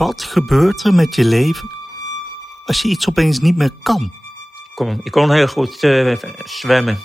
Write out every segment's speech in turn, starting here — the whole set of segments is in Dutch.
Wat gebeurt er met je leven als je iets opeens niet meer kan? Ik kon, ik kon heel goed eh, zwemmen.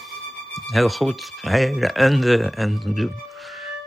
Heel goed. Hele enden en doen.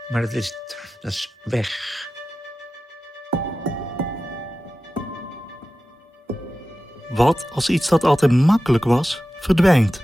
Maar dat is, dat is weg. Wat als iets dat altijd makkelijk was, verdwijnt?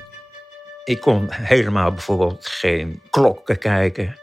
Ik kon helemaal bijvoorbeeld geen klokken kijken.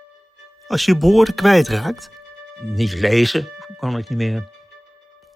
Als je woorden kwijtraakt Niet lezen kon ik niet meer.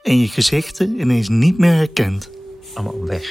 En je gezichten ineens niet meer herkent. Allemaal weg.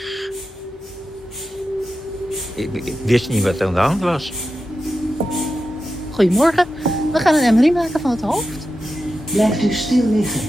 Ik, ik wist niet wat er aan de hand was. Goedemorgen, we gaan een MRI maken van het hoofd. Blijft u stil liggen.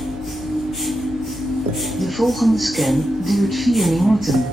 De volgende scan duurt 4 minuten.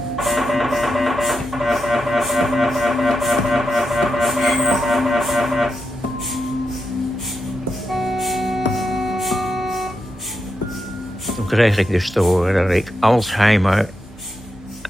Kreeg ik dus te horen dat ik Alzheimer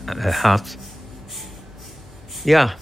eh, had. Ja,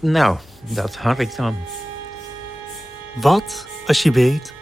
nou, dat had ik dan. Wat als je weet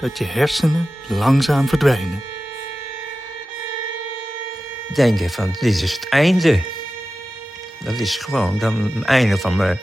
dat je hersenen langzaam verdwijnen? Denken van, dit is het einde. Dat is gewoon dan het einde van mijn,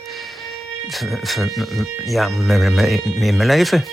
van- van- ja, in mijn leven.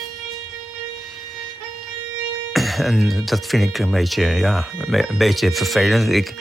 En dat vind ik een beetje, ja, een beetje vervelend. Ik,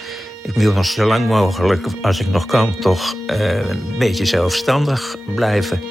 ik wil nog zo lang mogelijk, als ik nog kan, toch eh, een beetje zelfstandig blijven.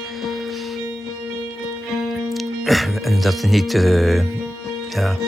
En dat niet, eh, ja.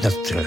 Dat, eh,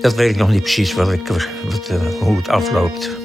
dat weet ik nog niet precies wat ik, wat, hoe het afloopt.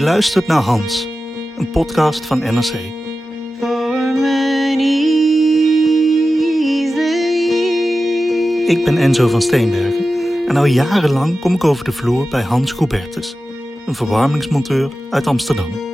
Luistert naar Hans, een podcast van NRC. Ik ben Enzo van Steenbergen en al jarenlang kom ik over de vloer bij Hans Goubertus, een verwarmingsmonteur uit Amsterdam.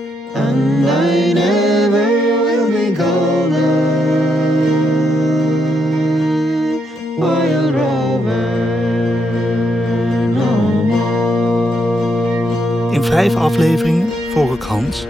In vijf afleveringen volg ik Hans,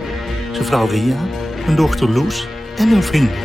zijn vrouw Ria, hun dochter Loes en hun vrienden.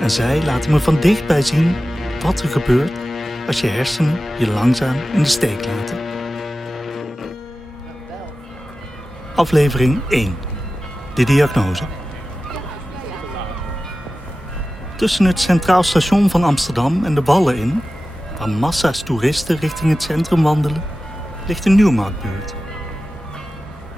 En zij laten me van dichtbij zien wat er gebeurt als je hersenen je langzaam in de steek laten. Aflevering 1. De diagnose. Tussen het Centraal Station van Amsterdam en de Wallen in, waar massa's toeristen richting het centrum wandelen, ligt een nieuwmarktbuurt.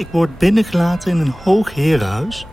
Ik word binnengelaten in een hoog herenhuis.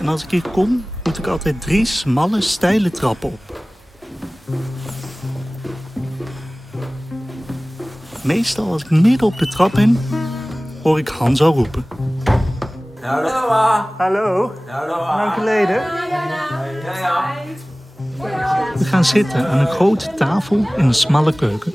En als ik hier kom, moet ik altijd drie smalle, steile trappen op. Meestal als ik midden op de trap ben, hoor ik Hans al roepen. Hallo. Lang geleden. We gaan zitten aan een grote tafel in een smalle keuken.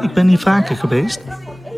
Ik ben hier vaker geweest,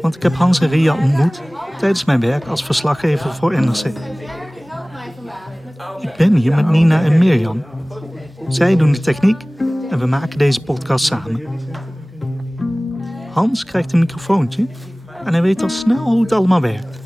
want ik heb Hans en Ria ontmoet tijdens mijn werk als verslaggever voor NRC. Ik ben hier met Nina en Mirjam. Zij doen de techniek en we maken deze podcast samen. Hans krijgt een microfoontje en hij weet al snel hoe het allemaal werkt.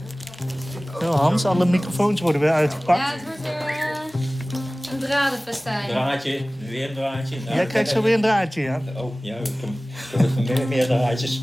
Zo Hans, alle microfoons worden weer uitgepakt. Ja, het wordt weer eh, een dradenfestijn. Draadje, weer een draadje. Nou, Jij krijgt zo weer een draadje, ja. Oh, ja, ik heb, meer draadjes.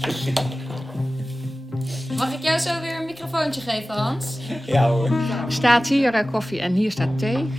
Mag ik jou zo weer een microfoontje geven, Hans? Ja hoor. Staat hier eh, koffie en hier staat thee.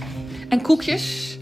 En koekjes.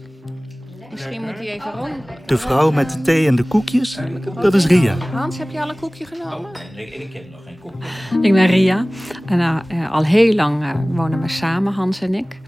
Misschien moet hij even rond. De vrouw met de thee en de koekjes, dat is Ria. Hans, heb je al een koekje genomen? Ik, ik heb nog geen koek. Ik ben Ria. En eh, eh, al heel lang wonen we samen, Hans en ik.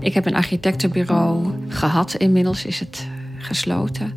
Ik heb een architectenbureau gehad. Inmiddels is het gesloten.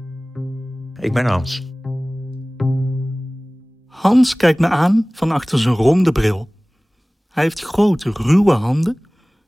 Ik ben Hans. Hans kijkt me aan van achter zijn ronde bril. Hij heeft grote, ruwe handen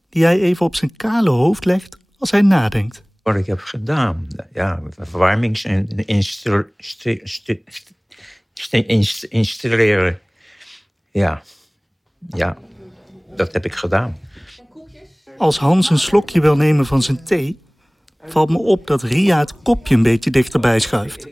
die hij even op zijn kale hoofd legt als hij nadenkt. Wat ik heb gedaan, ja, verwarmings- en installeren. Ja, ja, dat heb ik gedaan. Als Hans een slokje wil nemen van zijn thee, valt me op dat Ria het kopje een beetje dichterbij schuift,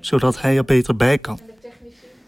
zodat hij er beter bij kan.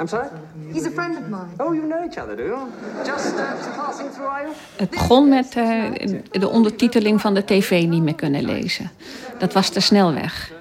I'm sorry? He's a friend of mine. Oh, you know each other, do you? Just uh, passing through? Het begon met eh, de ondertiteling van de tv niet meer kunnen lezen. Dat was te snel weg.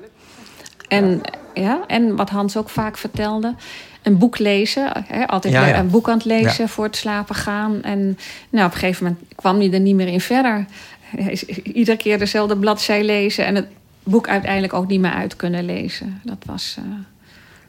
En, ja, en wat Hans ook vaak vertelde, een boek lezen. Hè, altijd Ja, ja. een boek aan het lezen Ja. voor het slapen gaan. En nou, op een gegeven moment kwam hij er niet meer in verder. Hij is Iedere keer dezelfde bladzij lezen en het boek uiteindelijk ook niet meer uit kunnen lezen. Dat, was, eh,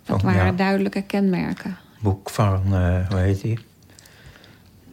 dat Oh, waren ja. duidelijke kenmerken. Boek van, eh, hoe heet die?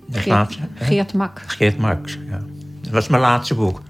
De Geert, laatste? Geert Mak. Geert Marx, ja. Dat was mijn laatste boek.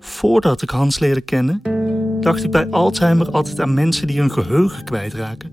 Voordat ik Hans leerde kennen, dacht ik bij Alzheimer altijd aan mensen die hun geheugen kwijtraken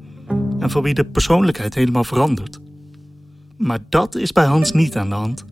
en voor wie de persoonlijkheid helemaal verandert. Maar dat is bij Hans niet aan de hand.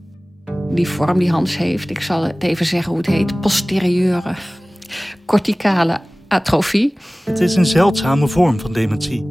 die vorm die Hans heeft, ik zal het even zeggen hoe het heet, posterieure corticale atrofie. Het is een zeldzame vorm van dementie.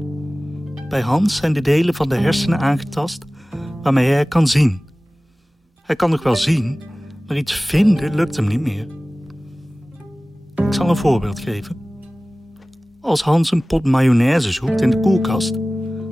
Bij Hans zijn de delen van de hersenen aangetast waarmee hij kan zien. Hij kan nog wel zien, maar iets vinden lukt hem niet meer. Ik zal een voorbeeld geven. Als Hans een pot mayonaise zoekt in de koelkast,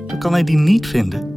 dan kan hij die niet vinden.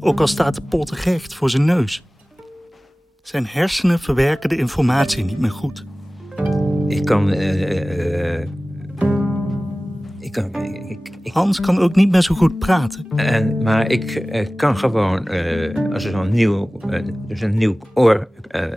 Ook al staat de pot recht voor zijn neus. Zijn hersenen verwerken de informatie niet meer goed. Ik kan... eh, eh, ik kan... Ik, ik, Hans kan ook niet meer zo goed praten. en, maar ik eh, kan gewoon, eh, als er zo'n nieuw, eh, dus een nieuw oor, eh, eh,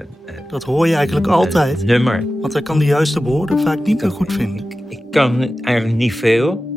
Dat hoor je eigenlijk altijd, nummer. want hij kan de juiste woorden vaak niet meer goed vinden. Ik kan eigenlijk niet veel.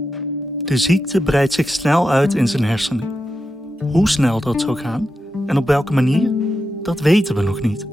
De ziekte breidt zich snel uit in zijn hersenen. Hoe snel dat zou gaan en op welke manier, dat weten we nog niet.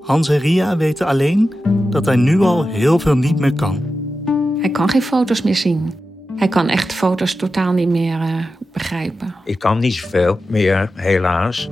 Hans en Ria weten alleen dat hij nu al heel veel niet meer kan. Hij kan geen foto's meer zien. Hij kan echt foto's totaal niet meer eh, begrijpen. Ik kan niet zoveel meer, helaas.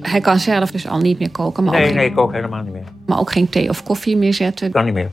Hij kan zelf dus al niet meer koken, maar, ook, Nee, geen, nee, ik ook helemaal niet meer. maar ook geen thee of koffie meer zetten. Kan niet meer.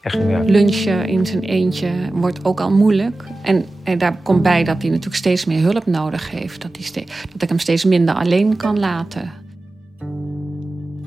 Echt niet meer. Lunchen in zijn eentje wordt ook al moeilijk. En, en daar komt bij dat hij natuurlijk steeds meer hulp nodig heeft. Dat, hij dat ik hem steeds minder alleen kan laten.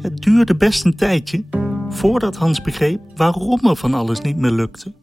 Het duurde best een tijdje voordat Hans begreep waarom er van alles niet meer lukte.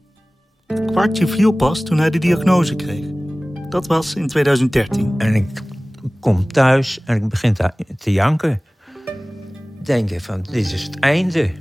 Het kwartje viel pas toen hij de diagnose kreeg. Dat was in 2013. En ik kom thuis en ik begin te, te janken. Denk je van, dit is het einde.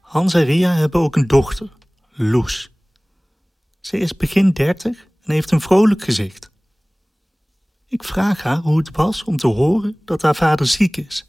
Hans en Ria hebben ook een dochter, Loes. Ze is begin 30 en heeft een vrolijk gezicht. Ik vraag haar hoe het was om te horen dat haar vader ziek is.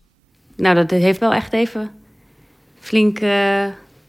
Nou, dat heeft wel echt even flink eh,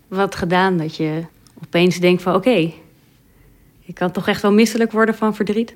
wat gedaan. Dat je opeens denkt van oké, ik kan toch echt wel misselijk worden van verdriet.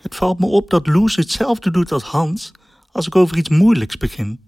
Het valt me op dat Loes hetzelfde doet als Hans als ik over iets moeilijks begin.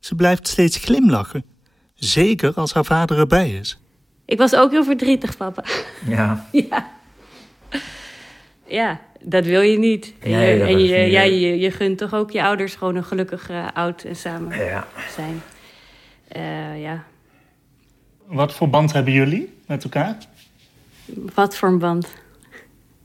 Ze blijft steeds glimlachen, zeker als haar vader erbij is. Ik was ook heel verdrietig, papa. Ja. ja. Ja, dat wil je niet. En Nee, je, dat en is je, niet ja, leuk. je, je gunt toch ook je ouders gewoon een gelukkig eh, oud en samen Ja. zijn. Eh, ja, Wat voor band hebben jullie met elkaar? wat voor een band.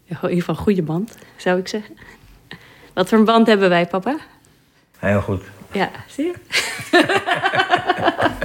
Ja, in ieder geval een goede band, zou ik zeggen. Wat voor een band hebben wij, papa? Heel goed. Ja, zie je?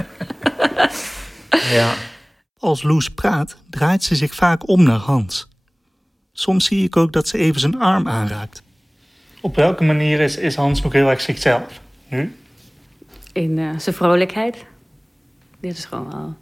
Ja. Als Loes praat, draait ze zich vaak om naar Hans. Soms zie ik ook dat ze even zijn arm aanraakt. Op welke manier is, is Hans nog heel erg zichzelf nu? In eh, zijn vrolijkheid. Dit is gewoon wel...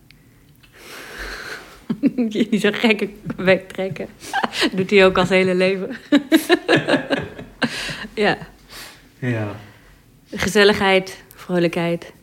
Niet zo gekke weg trekken. Doet hij ook al zijn hele leven. ja. Ja. Gezelligheid, vrolijkheid.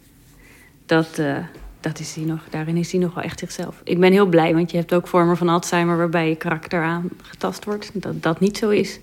Dat, eh, dat is hij nog, daarin is hij nog wel echt zichzelf. Ik ben heel blij, want je hebt ook vormen van Alzheimer... waarbij je karakter aangetast wordt. Dat dat niet zo is.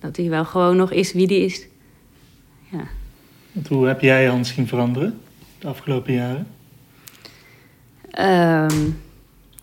Dat hij wel gewoon nog is wie die is. Ja. Hoe heb jij Hans zien veranderen de afgelopen jaren? Ehm,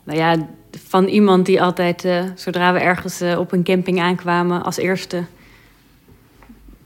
nou ja, van iemand die altijd, eh, zodra we ergens eh, op een camping aankwamen, als eerste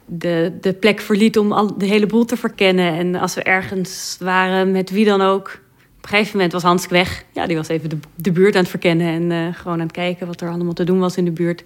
de, de plek verliet om al, de hele boel te verkennen. En als we ergens waren met wie dan ook. Op een gegeven moment was Hans weg. Ja, die was even de, de buurt aan het verkennen en eh, gewoon aan het kijken wat er allemaal te doen was in de buurt.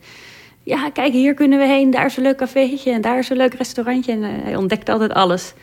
Ja, kijk, hier kunnen we heen. Daar is een leuk cafeetje en daar is een leuk restaurantje. En hij ontdekte altijd alles.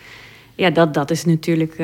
Ja, dat, dat is natuurlijk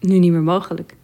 nu niet meer mogelijk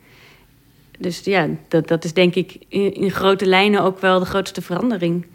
dus ja, dat, dat is denk ik in, grote lijnen ook wel de grootste verandering.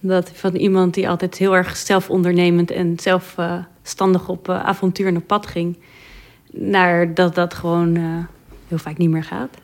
Dat van iemand die altijd heel erg zelfondernemend en zelfstandig op uh, avontuur op pad ging, naar dat dat gewoon heel vaak niet meer gaat.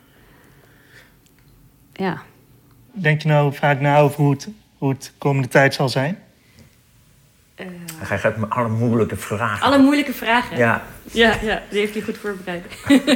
Ja. Denk je nou vaak na over hoe het, hoe het komende tijd zal zijn? Uh, hij gaat me alle moeilijke vragen. Alle moeilijke vragen? Ja. Ja, ja die heeft hij goed voorbereid.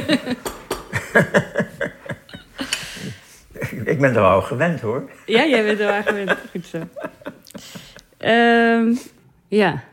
Ik ben er al gewend hoor. Ja, jij bent er wel gewend. Goed zo. Um, ja.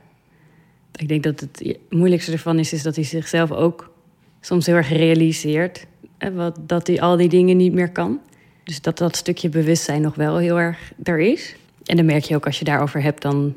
Ik denk dat het moeilijkste ervan is, is dat hij zichzelf ook soms heel erg realiseert. Hè, wat, dat hij al die dingen niet meer kan. Dus dat dat stukje bewustzijn nog wel heel erg er is. En dan merk je ook als je daarover hebt, dan,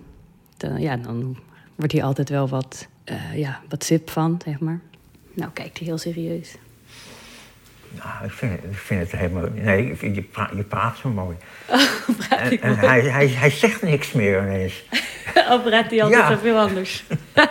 dan ja, dan wordt hij altijd wel wat, uh, ja, wat sip van, zeg maar. Nou, kijkt hij heel serieus. Nou, ik vind, ik vind het helemaal... Nee, ik vind, je, praat, je praat zo mooi. Oh, praat en, en hij, hij, hij zegt niks meer ineens. oh, praat hij altijd ja. zoveel anders.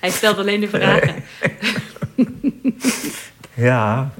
hij stelt alleen de vragen. ja.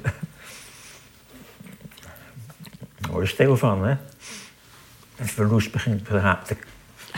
Daar word je stil van, hè? En Verloes begint te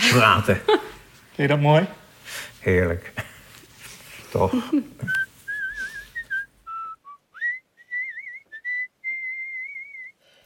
praten. Vind je dat mooi? Heerlijk. Toch?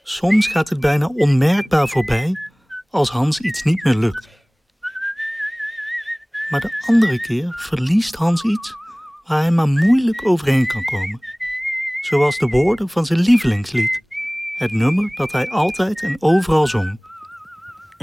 Soms gaat het bijna onmerkbaar voorbij als Hans iets niet meer lukt. Maar de andere keer verliest Hans iets waar hij maar moeilijk overheen kan komen. Zoals de woorden van zijn lievelingslied. Het nummer dat hij altijd en overal zong.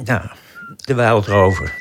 Ja, de Wildrover.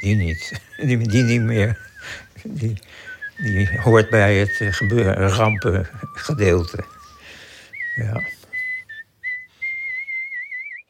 Die niet. Die, die niet meer. Die, die hoort bij het gebeuren, rampengedeelte. Ja.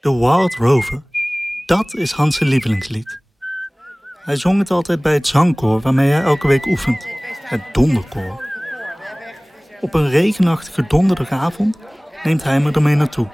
The Wild Rover. Dat is Hans' lievelingslied. Hij zong het altijd bij het zangkoor waarmee hij elke week oefent. Het donderkoor. Op een regenachtige donderdagavond neemt hij me ermee naartoe.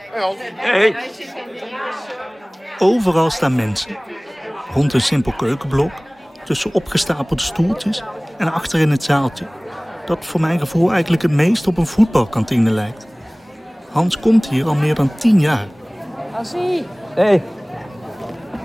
Hey. Overal staan mensen. Rond een simpel keukenblok, tussen opgestapelde stoeltjes en achter in het zaaltje. Dat voor mijn gevoel eigenlijk het meest op een voetbalkantine lijkt. Hans komt hier al meer dan tien jaar. Hansie. Hey.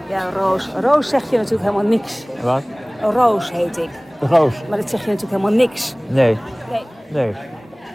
Ja, Roos. Roos zeg je natuurlijk helemaal niks. Wat? Roos heet ik. Roos? Maar dat zeg je natuurlijk helemaal niks. Nee. Nee. Nee.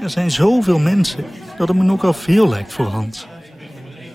Er zijn zoveel mensen dat het me nogal veel lijkt voor Hans.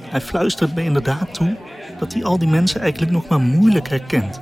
Hij fluistert me inderdaad toe dat hij al die mensen eigenlijk nog maar moeilijk herkent.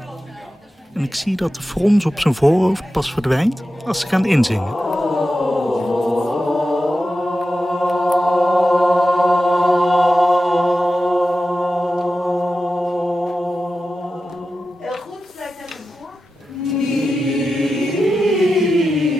En ik zie dat de frons op zijn voorhoofd pas verdwijnt als ze gaan inzingen.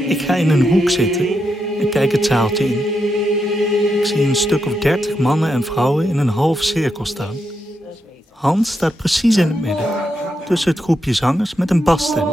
Ik ga in een hoek zitten en kijk het zaaltje in. Zie een stuk of dertig mannen en vrouwen in een half cirkel staan. Hans staat precies in het midden, tussen het groepje zangers met een basstem.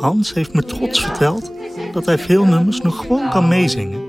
Hans heeft me trots verteld dat hij veel nummers nog gewoon kan meezingen.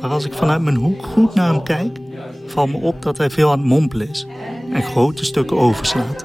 Maar als ik vanuit mijn hoek goed naar hem kijk, valt me op dat hij veel aan het mompelen is. en grote stukken overslaat.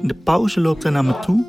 In de pauze loopt hij naar me toe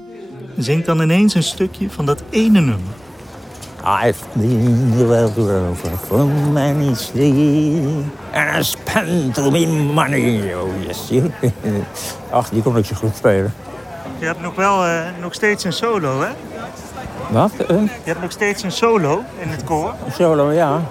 en zingt dan ineens een stukje van dat ene nummer. I've been the world over from many sleep. And I spent all my money. Oh yes. Ach, die kon ik zo goed spelen. Je hebt nog wel eh, nog steeds een solo, hè? Wat? Een Je hebt nog steeds een solo in het koor. solo, ja.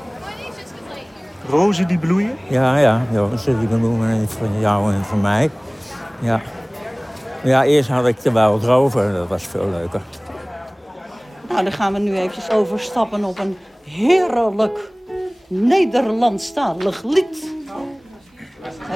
Rozen die bloeien. Ja, ja. ja ze die benoemen van jou en van mij. Ja. Ja, eerst had ik de Wild Rover. Dat was veel leuker. Nou, dan gaan we nu eventjes overstappen op een heerlijk Nederlandstalig lied.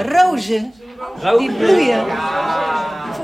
Rozen, die bloeien.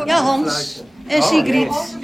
Ja, Hans en Sigrid.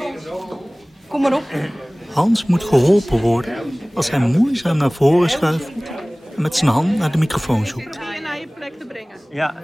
Kom maar op. Hans moet geholpen worden als hij moeizaam naar voren schuift en met zijn hand naar de microfoon zoekt. Ja.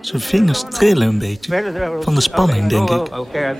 Zijn vingers trillen een beetje van de spanning, denk ik. Oh, Oké.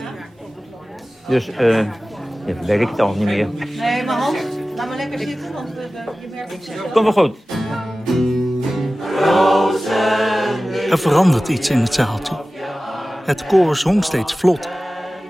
Dus, eh, weet ik het al niet meer. Nee, maar Hans, laat maar lekker zitten, want je merkt het zeggen. Kom wel goed. Er verandert iets in het zaaltje. Het koor zong steeds vlot.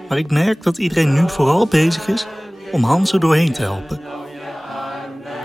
Maar ik merk dat iedereen nu vooral bezig is om Hans er doorheen te helpen.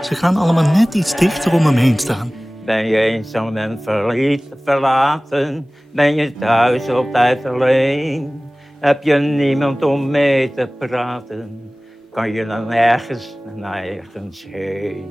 Ze gaan allemaal net iets dichter om hem heen staan. Ben je eenzaam en verliet, verlaten? Ben je thuis op tijd alleen? Heb je niemand om mee te praten? Kan je dan ergens nergens heen?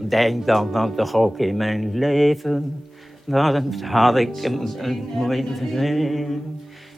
Denk dan, dan toch ook in mijn leven. Dan had ik een, een mooi.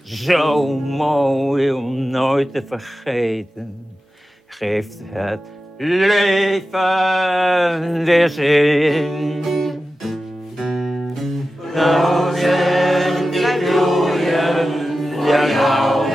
Zo mooi om nooit te vergeten. Geeft het leven weer zin. Rozen die bloeien voor jou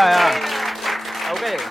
Ja, ja. Oké.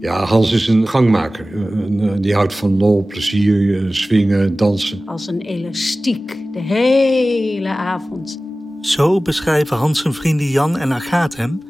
Ja, Hans is een gangmaker. Een, eh, Die houdt van lol, plezier, eh, swingen, dansen. Als een elastiek, de hele avond. Zo beschrijven Hans zijn vrienden Jan en Agaat hem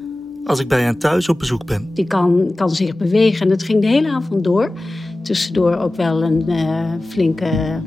als ik bij hen thuis op bezoek ben. Die kan, kan zich bewegen en het ging de hele avond door. Tussendoor ook wel een eh, flinke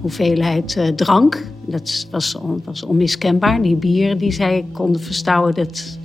hoeveelheid eh, drank. Dat was, on- was onmiskenbaar. Die bieren die zij konden verstouwen, dat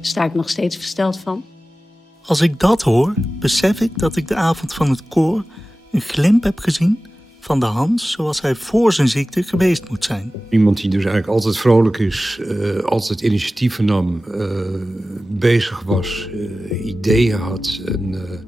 sta ik nog steeds versteld van. Als ik dat hoor, besef ik dat ik de avond van het koor een glimp heb gezien van de Hans zoals hij voor zijn ziekte geweest moet zijn. Iemand die dus eigenlijk altijd vrolijk is, eh, altijd initiatieven nam, eh, bezig was, eh, ideeën had. En, eh,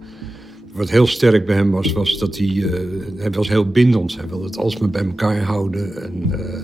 wat heel sterk bij hem was, was dat hij, eh, hij was heel bindend. Hij wilde het alsmaar bij elkaar houden. En eh,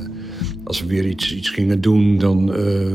als we weer iets, iets gingen doen, dan eh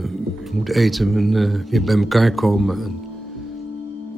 moet eten en weer bij elkaar komen. En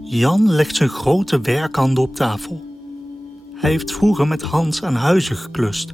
Jan legt zijn grote werkhanden op tafel. Hij heeft vroeger met Hans aan huizen geklust.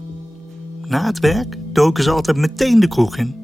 Na het werk doken ze altijd meteen de kroeg in.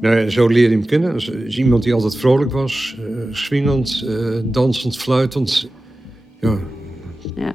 Nou, ja, zo leerde je hem kennen. Als, is iemand die altijd vrolijk was, eh swingend, dansend, fluitend. Ja, Ja.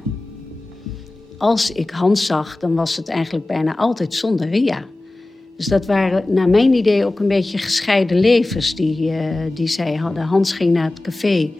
Als ik Hans zag, dan was het eigenlijk bijna altijd zonder Ria. Dus dat waren naar mijn idee ook een beetje gescheiden levens die, eh, die zij hadden. Hans ging naar het café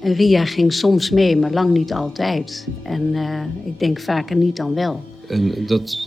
en Ria ging soms mee, maar lang niet altijd. En eh, ik denk vaker niet dan wel. En dat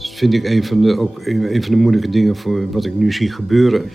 vind ik een van de, ook een, van de moeilijke dingen voor wat ik nu zie gebeuren.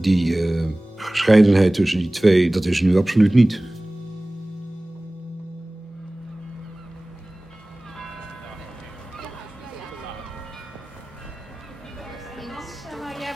Die eh, gescheidenheid tussen die twee, dat is nu absoluut niet.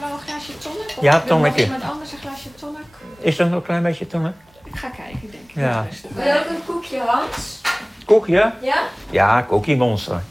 Een glaasje tonic? Of Ja, wil tonicje. Iemand anders een glaasje tonic? Is er nog een klein beetje tonic? Ik ga kijken, denk ik. Ja. Wil je ook een koekje, Hans? Koekje? Ja? Ja, Cookie Monster.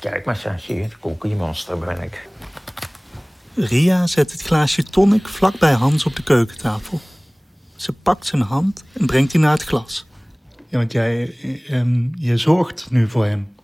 Kijk maar, zo, zie je het? Cookie Monster ben ik. Ria zet het glaasje tonic vlak bij Hans op de keukentafel. Ze pakt zijn hand en brengt die naar het glas. Ja, want jij, ehm, je zorgt nu voor hem.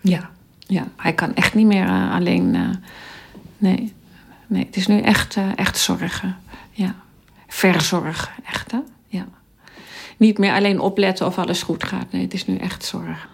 Ja, ja, hij kan echt niet meer eh, alleen. eh, nee. nee, het is nu echt, eh, echt zorgen. Ja. Verzorgen, echt hè? Ja. Niet meer alleen opletten of alles goed gaat. Nee, het is nu echt zorg.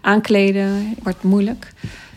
Aankleden wordt moeilijk.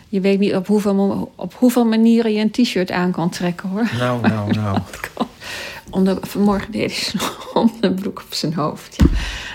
Je weet niet op hoeveel, op hoeveel manieren je een t-shirt aan kan trekken hoor. Nou, nou, nou. Onder, vanmorgen deed hij zijn onderbroek op zijn hoofd. Ja.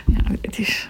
ja, het is.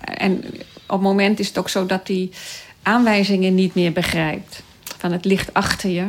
En op het moment is het ook zo dat hij aanwijzingen niet meer begrijpt. Van het licht achter je.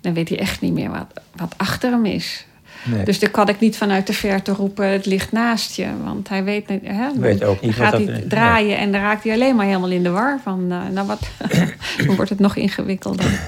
Dan weet hij echt niet meer wat, wat achter hem is. Nee. Dus dan kan ik niet vanuit de verte roepen het ligt naast je. Want hij weet, niet- hè, Weet ook niet gaat wat hij dat- draaien en dan raakt hij alleen maar helemaal in de war. Van, eh, nou wat, dan wordt het nog ingewikkelder.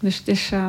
Dus het is... eh,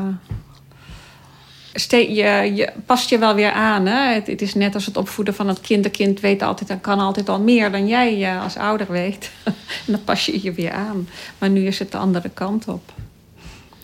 je, je past je wel weer aan. Hè? Het, het is net als het opvoeden van het kind. Kind weet altijd en kan altijd al meer dan jij eh, als ouder weet. en dan pas je je weer aan. Maar nu is het de andere kant op.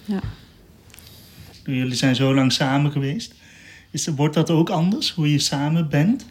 Ja. Jullie zijn zo lang samen geweest. Is, wordt dat ook anders, hoe je samen bent?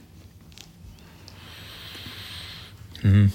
Hm.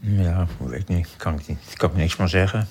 Ja, weet ik niet. Kan ik niet. Kan ik niks van zeggen.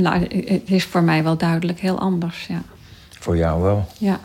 Nou, het is voor mij wel duidelijk heel anders. Ja. Voor jou wel. ja.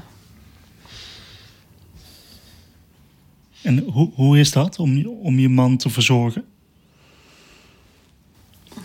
En hoe, hoe is dat om, je- om je man te verzorgen?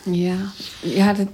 Ja, ja dat,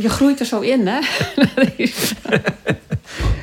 je groeit er zo in, hè? Is-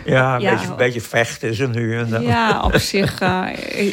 Ja, een Ja. Beetje, een beetje vechten ze nu en dan. ja, op zich. eh,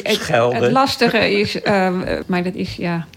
het, Schelden. het lastige is, eh, maar dat is ja.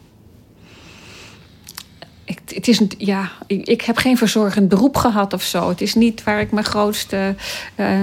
Ik, het is, een- ja, ik, ik heb geen verzorgend beroep gehad of zo. Het is niet waar ik mijn grootste eh,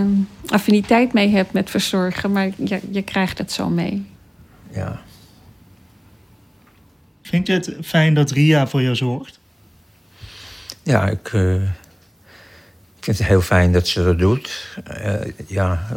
affiniteit mee heb met verzorgen, maar je, je krijgt het zo mee. Ja. Vind je het fijn dat Ria voor jou zorgt? Ja, ik, eh, ik vind het heel fijn dat ze dat doet. Eh, ja,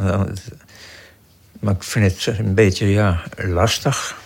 maar ik vind het een beetje ja, lastig.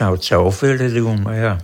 Ik zou het zelf willen doen, maar ja.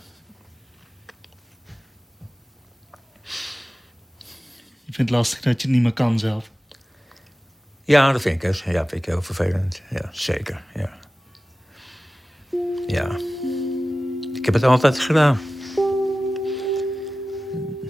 Je vindt het lastig dat je het niet meer kan zelf. Ja, dat vind ik, ja, vind ik heel vervelend. Ja, zeker. Ja. ja. Ik heb het altijd gedaan.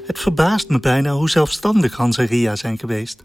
Het verbaast me bijna hoe zelfstandig Hans en Ria zijn geweest.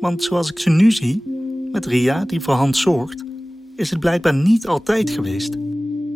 Want zoals ik ze nu zie, met Ria die voor Hans zorgt, is het blijkbaar niet altijd geweest.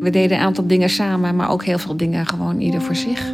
We deden een aantal dingen samen, maar ook heel veel dingen gewoon ieder voor zich.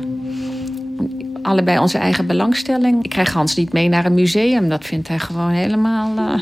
Allebei onze eigen belangstelling. Ik krijg Hans niet mee naar een museum. Dat vindt hij gewoon helemaal. eh,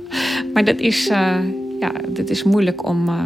maar dat is, eh, ja, dat is moeilijk om. eh,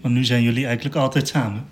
Want nu zijn jullie eigenlijk altijd samen.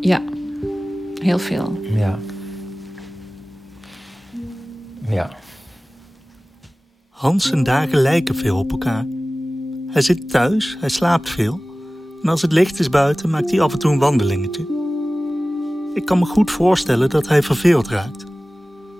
ja, heel veel. Ja. Ja. Hans zijn dagen lijken veel op elkaar. Hij zit thuis, hij slaapt veel. En als het licht is buiten, maakt hij af en toe een wandelingetje. Ik kan me goed voorstellen dat hij verveeld raakt.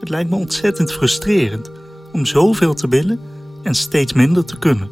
Het lijkt me ontzettend frustrerend om zoveel te willen en steeds minder te kunnen.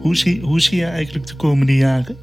Hoe zie, hoe zie je eigenlijk de komende jaren?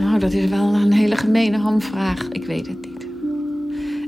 Nou, dat is wel een hele gemene hamvraag. Ik weet het niet.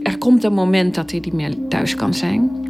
Er komt een moment dat hij niet meer thuis kan zijn.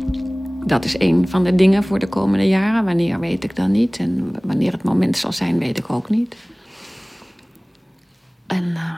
Dat is een van de dingen voor de komende jaren. Wanneer weet ik dan niet. En wanneer het moment zal zijn, weet ik ook niet. En eh,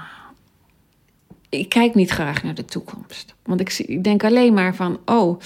ik kijk niet graag naar de toekomst. Want ik, ik denk alleen maar van, oh,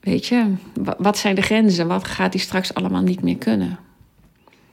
weet je, wa- wat zijn de grenzen? Wat gaat hij straks allemaal niet meer kunnen?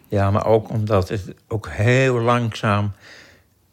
Ja, maar ook omdat het ook heel langzaam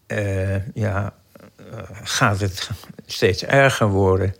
eh, ja, eh, gaat het steeds erger worden.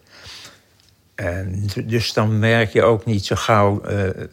En dus dan merk je ook niet zo gauw eh,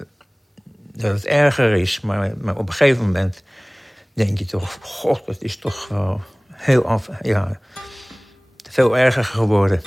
dat het erger is. Maar, maar op een gegeven moment denk je toch... God, dat is toch wel heel af, ja, veel erger geworden.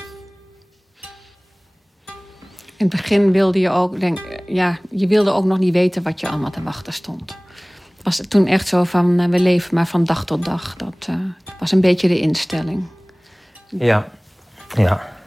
In het begin wilde je ook, denk, ja, je wilde ook nog niet weten wat je allemaal te wachten stond. Was het toen echt zo van, eh, we leven maar van dag tot dag. Dat eh, was een beetje de instelling. Ja, ja.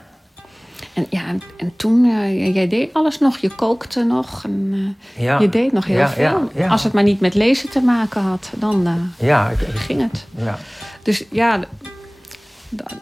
En, ja, en, en toen, eh, jij deed alles nog, je kookte nog. En, eh, Ja. Je deed nog heel Ja, veel. ja. Als het maar niet met lezen te maken had, dan eh, Ja, ik- ging het. Ja. Dus ja,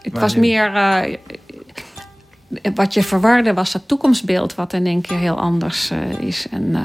het Maar was nu- meer. wat je verwarde was dat toekomstbeeld, wat in één keer heel anders is. En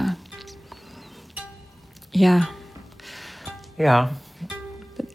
ja, Ja,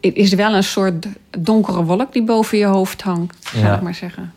het is wel een soort donkere wolk die boven je hoofd hangt, zou Ja. ik maar zeggen.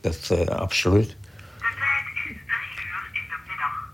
Dat eh, absoluut.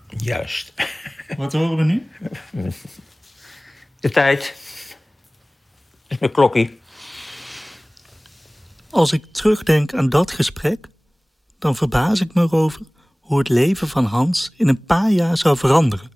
Juist. Wat horen we nu? De tijd. Is mijn klokkie. Als ik terugdenk aan dat gesprek, dan verbaas ik me erover hoe het leven van Hans in een paar jaar zou veranderen.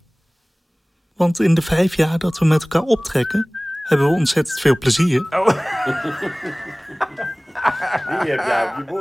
Want in de vijf jaar dat we met elkaar optrekken, hebben we ontzettend veel plezier.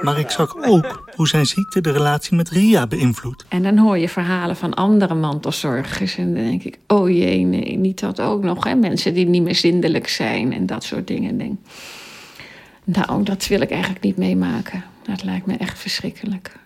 Maar ik zag ook hoe zijn ziekte de relatie met Ria beïnvloedt. En dan hoor je verhalen van andere mantelzorgers. En dan denk ik, oh jee, nee, niet dat ook nog. Hè? Mensen die niet meer zindelijk zijn en dat soort dingen. Denk. Nou, dat wil ik eigenlijk niet meemaken. Dat lijkt me echt verschrikkelijk.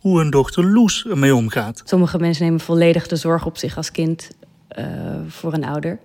Hoe hun dochter Loes ermee omgaat. Sommige mensen nemen volledig de zorg op zich als kind uh, voor een ouder.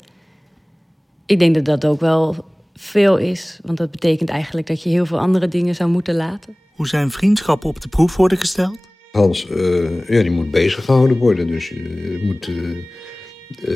Ik denk dat dat ook wel veel is. Want dat betekent eigenlijk dat je heel veel andere dingen zou moeten laten. Hoe zijn vriendschappen op de proef worden gesteld? Hans, uh, ja, die moet bezig gehouden worden. Dus uh, moet,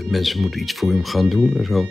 mensen moeten iets voor hem gaan doen en zo.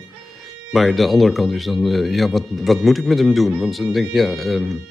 Maar de andere kant is dan, ja, wat, wat moet ik met hem doen? Want dan denk ik, ja, um,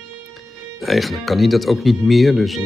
eigenlijk kan hij dat ook niet meer. Dus,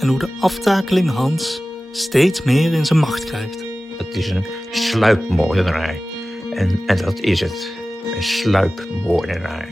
En hoe de aftakeling Hans steeds meer in zijn macht krijgt. Het is een sluipmoordenaar. En, en dat is het. Een sluipmoordenaar.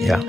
Ja.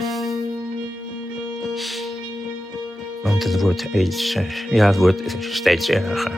Want het wordt, iets, ja, het wordt steeds erger.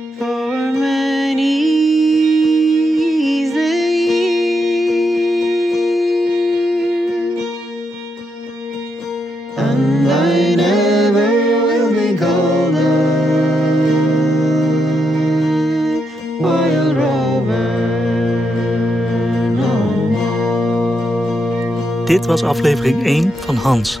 Dit was aflevering 1 van Hans,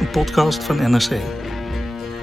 een podcast van NRC.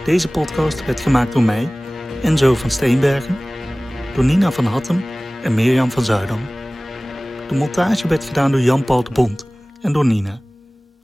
Deze podcast werd gemaakt door mij, Enzo van Steenbergen, door Nina van Hattem en Mirjam van Zuidam. De montage werd gedaan door Jan-Paul de Bond en door Nina.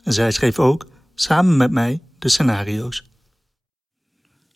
En zij schreef ook, samen met mij, de scenario's.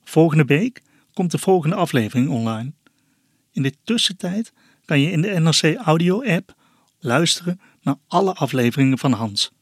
Volgende week komt de volgende aflevering online. In de tussentijd kan je in de NRC Audio-app luisteren naar alle afleveringen van Hans.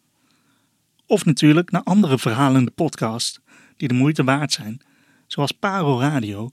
Of natuurlijk naar andere verhalende podcasts die de moeite waard zijn, zoals Paro Radio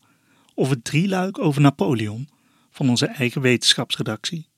of het drieluik over Napoleon van onze eigen wetenschapsredactie.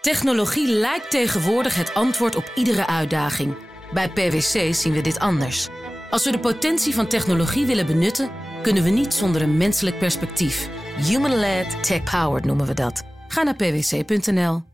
Technologie lijkt tegenwoordig het antwoord op iedere uitdaging. Bij PwC zien we dit anders. Als we de potentie van technologie willen benutten, kunnen we niet zonder een menselijk perspectief. Human-led, tech-powered noemen we dat. Ga naar pwc.nl.